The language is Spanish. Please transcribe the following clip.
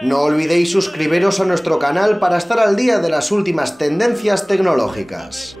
No olvidéis suscribiros a nuestro canal para estar al día de las últimas tendencias tecnológicas.